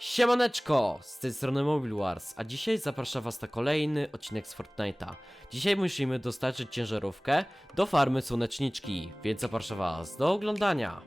Siemaneczko, z tej strony Mobile Wars, a dzisiaj zapraszam was na kolejny odcinek z Fortnite'a. Dzisiaj musimy dostarczyć ciężarówkę do farmy słoneczniczki, więc zapraszam was do oglądania.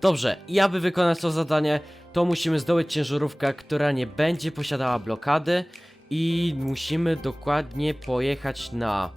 Dobrze, i aby wykonać to zadanie, to musimy zdobyć ciężarówkę, która nie będzie posiadała blokady i musimy dokładnie pojechać na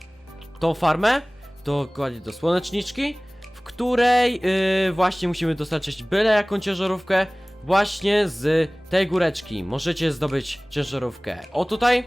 tą farmę, dokładnie do słoneczniczki, w której yy, właśnie musimy dostarczyć byle jaką ciężarówkę właśnie z tej góreczki. Możecie zdobyć ciężarówkę o tutaj,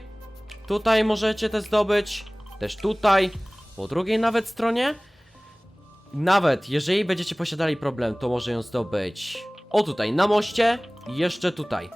tutaj możecie też zdobyć, też tutaj, po drugiej nawet stronie. Nawet jeżeli będziecie posiadali problem, to może ją zdobyć o tutaj, na moście i jeszcze tutaj.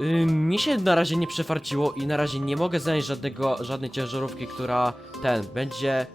Yy, mi się na razie nie przefarciło i na razie nie mogę znaleźć żadnego, żadnej ciężarówki, która ten będzie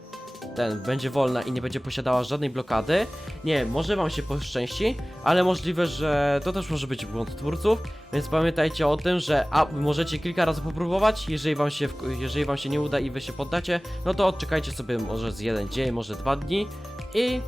ten będzie wolna i nie będzie posiadała żadnej blokady. Nie, może wam się poszczęści, ale możliwe, że to też może być błąd twórców, więc pamiętajcie o tym, że a możecie kilka razy popróbować, jeżeli wam się jeżeli wam się nie uda i wy się poddacie, no to odczekajcie sobie może z jeden dzień, może dwa dni i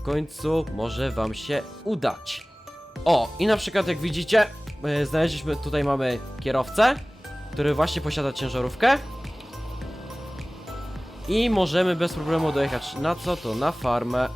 w końcu może wam się udać. O, i na przykład jak widzicie, yy, znaleźliśmy, tutaj mamy kierowcę, który właśnie posiada ciężarówkę. I możemy bez problemu dojechać na co to? Na farmę.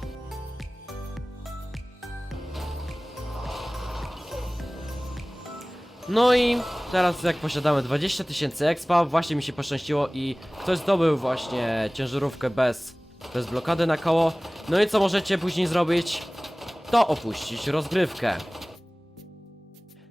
No i teraz jak posiadamy 20 tysięcy expa, właśnie mi się poszczęściło i ktoś zdobył właśnie ciężarówkę bez, bez blokady na koło. No i co możecie później zrobić? To opuścić rozgrywkę.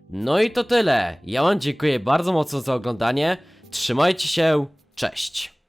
No i to tyle. Ja wam dziękuję bardzo mocno za oglądanie. Trzymajcie się. Cześć.